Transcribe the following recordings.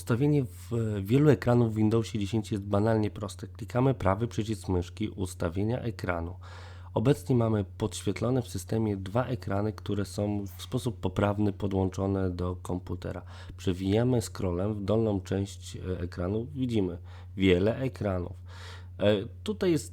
Ustawienie wielu ekranów w Windowsie 10 jest banalnie proste. Klikamy prawy przycisk myszki ustawienia ekranu. Obecnie mamy podświetlone w systemie dwa ekrany, które są w sposób poprawny podłączone do komputera. Przewijamy scrollem w dolną część e, ekranu, widzimy wiele ekranów. E, Tutaj jest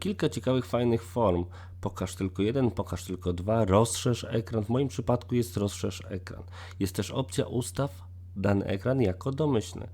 kilka ciekawych, fajnych form. Pokaż tylko jeden, pokaż tylko dwa, rozszerz ekran. W moim przypadku jest rozszerz ekran. Jest też opcja ustaw dany ekran jako domyślny.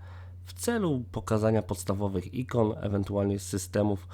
W celu pokazania podstawowych ikon, ewentualnie systemów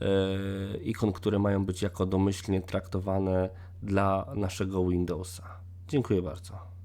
e, ikon, które mają być jako domyślnie traktowane dla naszego Windowsa. Dziękuję bardzo.